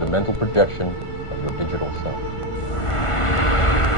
the mental projection of your digital self.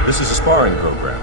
This is a sparring program,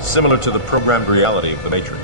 similar to the programmed reality of the Matrix.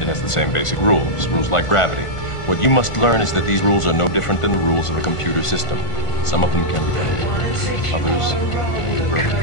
It has the same basic rules, rules like gravity. What you must learn is that these rules are no different than the rules of a computer system. Some of them can be bended, others